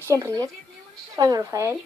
Всем привет. С вами Рафаэль.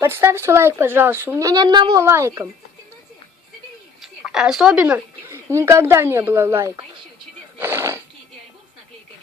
Подставьте лайк, пожалуйста. У меня ни одного лайка. Особенно никогда не было лайков.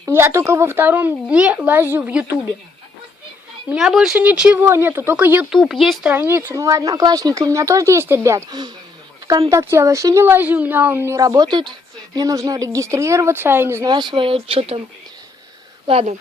Я только во втором дне лазю в Ютубе. У меня больше ничего нету, только Ютуб, есть страница. Ну, одноклассники у меня тоже есть, ребят. Вконтакте я вообще не лазю, у меня он не работает. Мне нужно регистрироваться, я не знаю свое, что там. Ладно.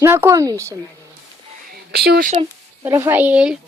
Знакомимся. Ксюша, Рафаэль.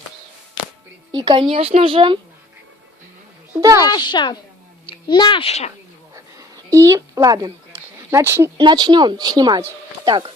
И, конечно же, Даша. Наша. И, ладно, нач- начнем снимать. Так,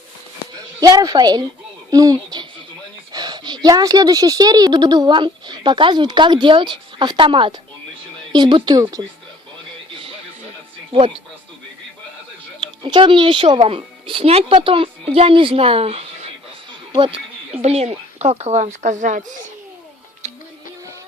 я Рафаэль. Ну, я на следующей серии буду вам показывать, как делать автомат из бутылки. Вот. Что мне еще вам снять потом, я не знаю. Вот, блин, как вам сказать.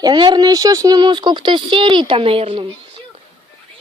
Я, наверное, еще сниму сколько-то серий там, наверное.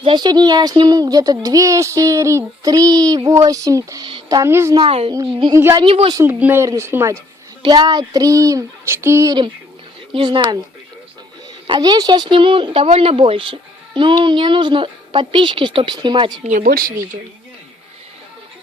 За сегодня я сниму где-то две серии, три, восемь, там, не знаю. Я не восемь буду, наверное, снимать. Пять, три, четыре, не знаю. Надеюсь, я сниму довольно больше. Ну, мне нужно подписчики, чтобы снимать мне больше видео.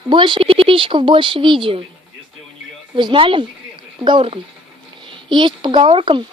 Больше подписчиков, больше видео. Вы знали? Поговоркам. Есть поговоркам.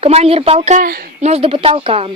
Командир полка, нос до потолка.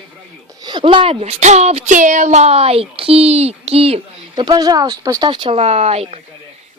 Ладно, ставьте лайки, ки. Да, пожалуйста, поставьте лайк.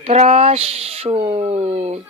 Прошу.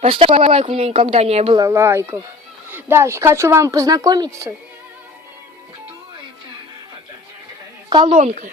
Поставьте лайк, у меня никогда не было лайков. Да, хочу вам познакомиться. Колонка.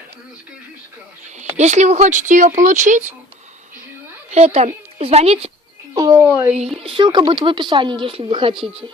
Если вы хотите ее получить, это звоните. Ой, ссылка будет в описании, если вы хотите.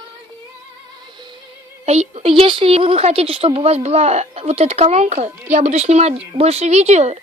Если вы хотите, чтобы у вас была вот эта колонка, я буду снимать больше видео.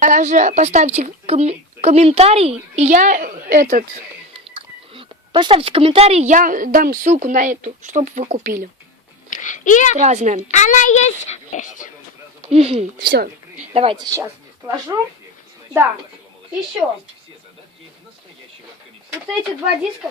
Даже поставьте ком- комментарий, и я этот... Поставьте комментарий, я дам ссылку на эту, чтобы вы купили. И Разное. она есть. Угу, все. Давайте сейчас положу. Да, еще. Вот эти два диска.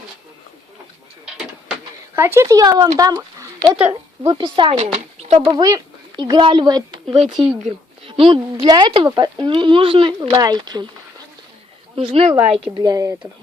Хотите, я вам дам это в описании, чтобы вы играли в, в эти игры. Ну, для этого ну, нужны лайки. Нужны лайки для этого.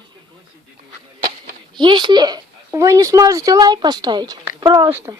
Если вы не сможете лайк поставить, просто,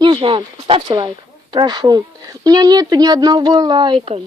не знаю, поставьте лайк. Прошу. У меня нету ни одного лайка.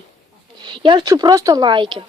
Я хочу просто лайки.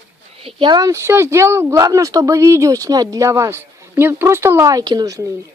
Я вам все сделаю, главное, чтобы видео снять для вас. Мне просто лайки нужны.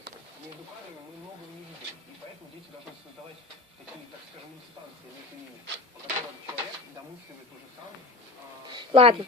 Ладно,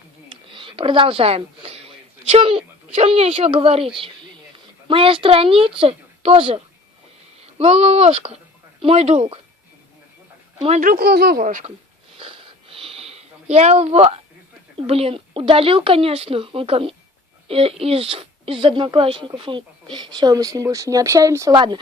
продолжаем. Чем, чем мне еще говорить? Моя страница тоже. Лололошка, мой друг. Мой друг Лололошка. Я его, блин, удалил, конечно. Он ко мне э, из, из одноклассников. Он, все, мы с ним больше не общаемся. Ладно,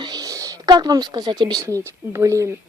как вам сказать, объяснить? Блин.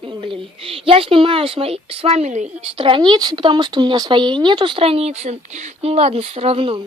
Блин. Я снимаю с, моей, с маминой страницы, потому что у меня своей нету страницы. Ну ладно, все равно.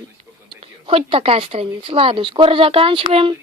Хоть такая страница. Ладно, скоро заканчиваем.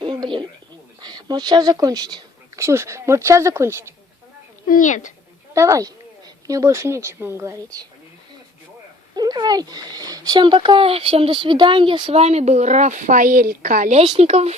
Блин. Может сейчас закончить? Ксюш, может сейчас закончить? Нет. Давай. Мне больше нечего говорить. Давай. Всем пока, всем до свидания. С вами был Рафаэль Колесников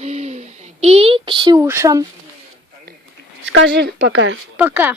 и Ксюша. Скажи пока. Пока.